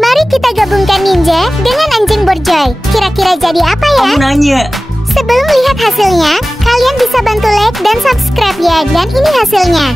Mari kita gabungkan ninja dengan anjing borjoy. Kira-kira jadi apa ya? Kamu nanya. Sebelum lihat hasilnya, kalian bisa bantu like dan subscribe ya. Dan ini hasilnya.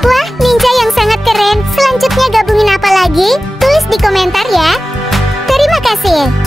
Wah, ninja yang sangat keren. Selanjutnya gabungin apa lagi? Tulis di komentar ya. Terima kasih.